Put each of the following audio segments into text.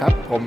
ครับ ผม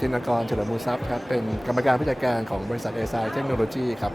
ธินกรเฉลิมมูลทรัพย์ครับ เป็นกรรมการผู้จัดการของบริษัทเอ i เทคโนโลยีครับ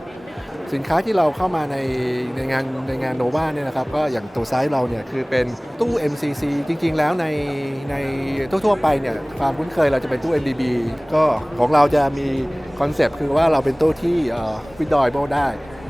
สินค้าที่เราเข้ามาในในงานในงานโนวาเนี่ยนะครับ ก็อย่างตัวไซส์เราเนี่ยคือเป็นตู้ MCC จริง ๆ แล้วในในทั่วๆไปเนี่ยความคุ้นเคยเราจะเป็นตู้ MDB ก็ของเราจะมีคอนเซปต์คือว่าเราเป็นตู้ที่วิดดอยโบได้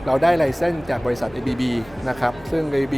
เราได้ไลเซนส์จากบริษัท ABB นะครับ ซึ่ง ABB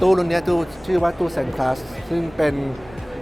ตู้รุ่นนี้ตู้ชื่อว่าตู้เซนคลาสซึ่งเป็น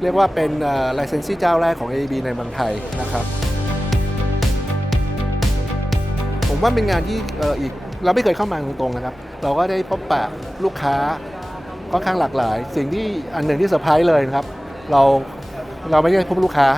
เรียกว่าเป็นไลเซนซี่เจ้าแรกของ ABB ในเมืองไทยนะครับ ผมว่าเป็นงานที่อีกเราไม่เคยเข้ามาตรงๆนะครับ เราก็ได้พบปะลูกค้าค่อนข้างหลากหลาย สิ่งที่อันหนึ่งที่เซอร์ไพรส์เลยนะครับ เราเราไม่ได้พบลูกค้า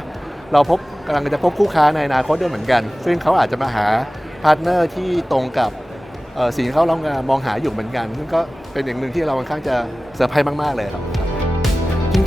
เราพบกำลังจะพบคู่ค้าในอนาคตด้วยเหมือนกัน ซึ่งเขาอาจจะมาหาพาร์ทเนอร์ที่ตรงกับสิ่งที่เขาลองมองหาอยู่เหมือนกัน ซึ่งก็เป็นอย่างหนึ่งที่เราค่อนข้างจะเซอร์ไพรส์มาก ๆ เลยครับ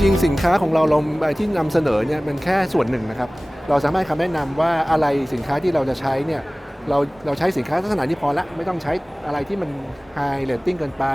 ริง ๆ สินค้าของเราเราที่นำเสนอเนี่ยมันแค่ส่วนหนึ่งนะครับ เราสามารถคำแนะนำว่าอะไรสินค้าที่เราจะใช้เนี่ยเราเราใช้สินค้าลักษณะนี้พอละไม่ต้องใช้อะไรที่มัน high rating เกินไป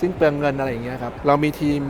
สิ้นเปลืองเงินอะไรอย่างเงี้ยครับเรามีทีม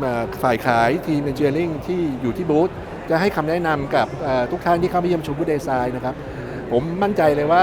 ฝ่ายขายทีม engineering ที่อยู่ที่บูธจะให้คำแนะนำกับทุกท่านที่เข้ามาเยี่ยมชมบูธดีไซน์นะครับ ผมมั่นใจเลยว่า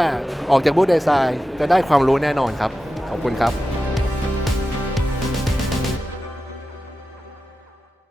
ออกจากบูธดีไซน์จะได้ความรู้แน่นอนครับ ขอบคุณครับ